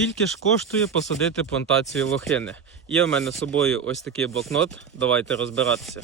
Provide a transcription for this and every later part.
Скільки ж коштує посадити плантацію лохини? Є в мене з собою ось такий блокнот. Давайте розбиратися.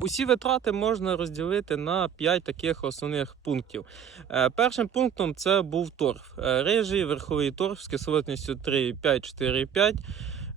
Усі витрати можна розділити на 5 таких основних пунктів. Е, Першим пунктом це був торф. Е, Рижий верховий торф з кислотністю 3,5-4,5.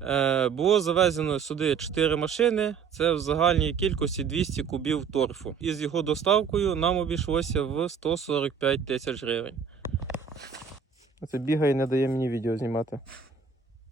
Е, Було завезено сюди 4 машини. Це в загальній кількості 200 кубів торфу. І з його доставкою нам обійшлося в 145 тисяч гривень. Це бігає і не дає мені відео знімати.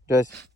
Жесть.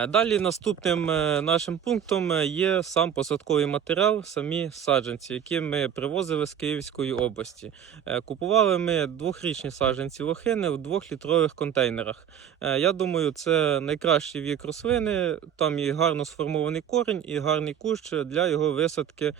Далі наступним е, нашим пунктом е, є сам посадковий матеріал, самі саджанці, які ми привозили з Київської області. Е, Купували ми двохрічні саджанці лохини в двохлітрових контейнерах. Я думаю, це найкращий вік рослини. Там і гарно сформований корінь, і гарний кущ для його висадки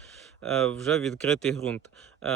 вже відкритий ґрунт.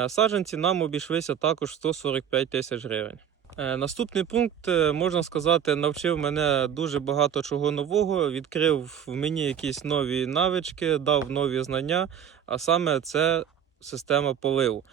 Саджанці нам обійшлися також 145 тисяч гривень. Е, Наступний пункт, е, можна сказати, навчив мене дуже багато чого нового, відкрив в мені якісь нові навички, дав нові знання, а саме це система поливу.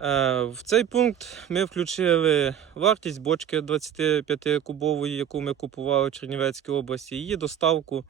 Е, В цей пункт ми включили вартість бочки 25-кубової, яку ми купували в Чернівецькій області, її доставку,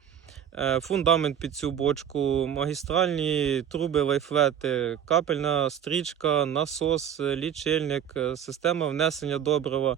е, фундамент під цю бочку, магістральні труби, лайфлети, капельна стрічка, насос, лічильник, е, система внесення добрива,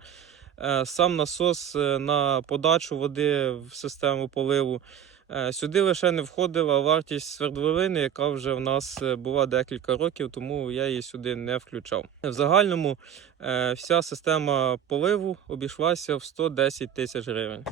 сам насос на подачу води в систему поливу. Е, Сюди лише не входила вартість свердловини, яка вже в нас е, була декілька років, тому я її сюди не включав. В загальному е, вся система поливу обійшлася в 110 тисяч гривень.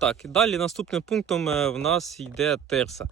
Так, далі наступним пунктом в нас йде тирса.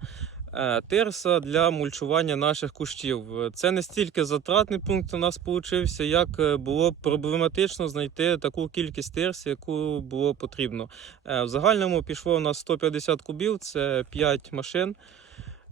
Е, Тирса для мульчування наших кущів. Це не стільки затратний пункт у нас получився, як е, було проблематично знайти таку кількість тирс, яку було потрібно. Е, В загальному пішло у нас 150 кубів, це 5 машин.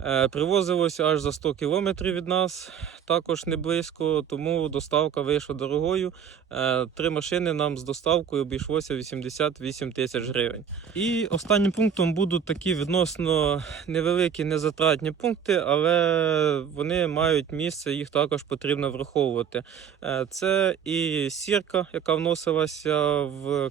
Е, Привозилося аж за 100 кілометрів від нас, також не близько, тому доставка вийшла дорогою. Е, Три машини нам з доставкою обійшлося 88 тисяч гривень. І останнім пунктом будуть такі відносно невеликі незатратні пункти, але вони мають місце, їх також потрібно враховувати. Е, Це і сірка, яка вносилася в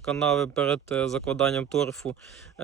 канави перед закладанням торфу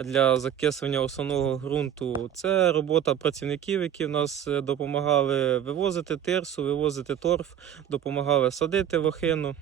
для закислення основного ґрунту. Це робота працівників, які в нас е, допомагали вивозити тирсу, вивозити торф, допомагали садити лохину.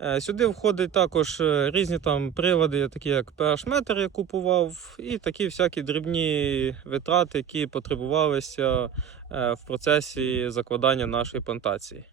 Е, Сюди входить також е, різні там прилади, такі як PH-метр, я купував, і такі всякі дрібні витрати, які потребувалися в процесі закладання нашої плантації.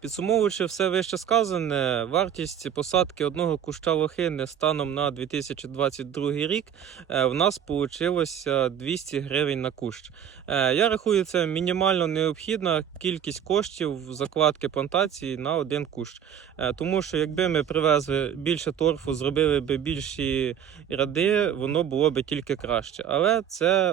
Підсумовуючи все вище сказане, вартість посадки одного куща лохини станом на 2022 рік е, в нас вийшло 200 гривень на кущ. Е, Я рахую, це мінімально необхідна кількість коштів закладки плантації на один кущ. Е, Тому що якби ми привезли більше торфу, зробили би більші ряди, воно було би тільки краще. Але це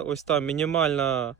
ось та мінімальна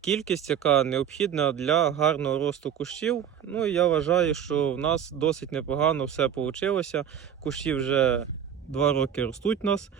кількість, яка необхідна для гарного росту кущів. Ну і я вважаю, що в нас досить непогано все вийшло. Кущі вже два роки ростуть у нас.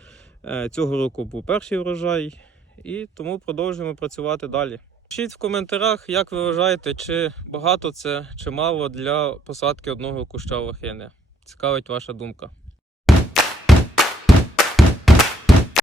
Е, Цього року був перший врожай, і тому продовжуємо працювати далі. Пишіть в коментарях, як ви вважаєте, чи багато це, чи мало для посадки одного куща лохини. Цікавить ваша думка.